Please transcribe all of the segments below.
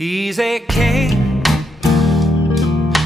He's a king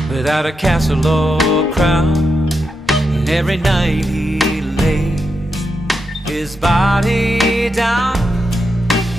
without a castle or crown. And every night he lays his body down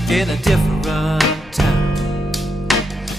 in a different town.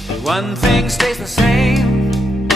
But one thing stays the same.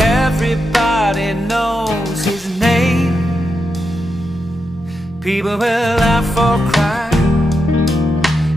Everybody knows his name. People will laugh or cry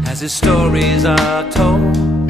as his stories are told.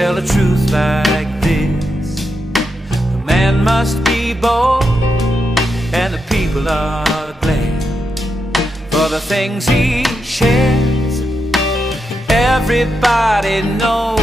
Tell the truth like this, a man must be bold, and the people are glad for the things he shares. Everybody knows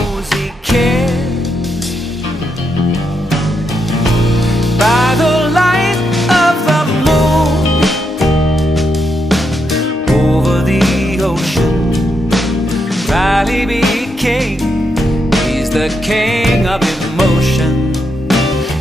the king of emotion.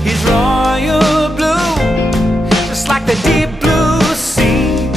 He's royal blue, just like the deep blue sea.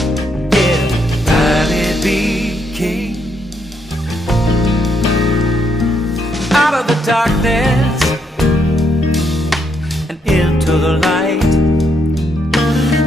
Yeah, Riley B. King. Out of the darkness and into the light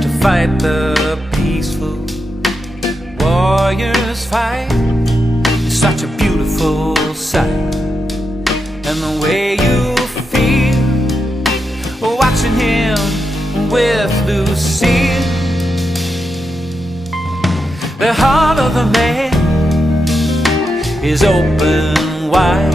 to fight the peaceful warriors fight. It's such a beautiful sight, and the way you feel watching him with Lucille. The heart of the man is open wide,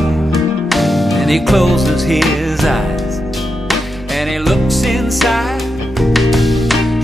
and he closes his eyes, and he looks inside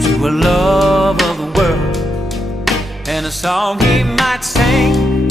to a love of the world, and a song he might sing,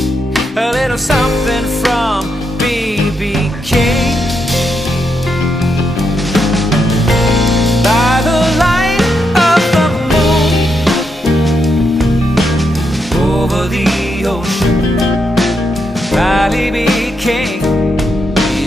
a little something from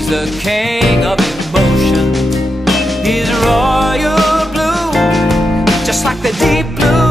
He's the king of emotion. He's royal blue, just like the deep blue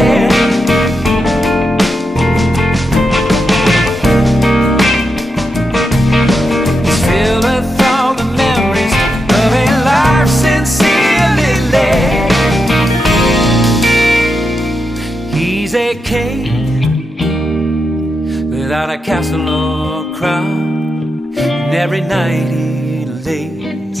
without a castle or crown, and every night he lays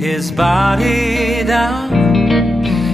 his body down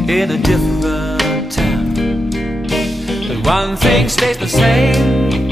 in a different town. But one thing stays the same.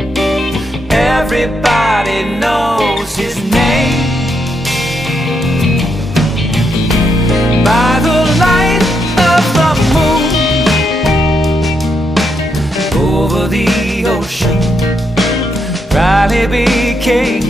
Riley B. King.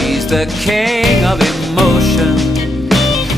He's the king of emotion.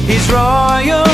He's royal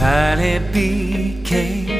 Riley B. King.